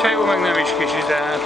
hajó meg nem is kicsi, tehát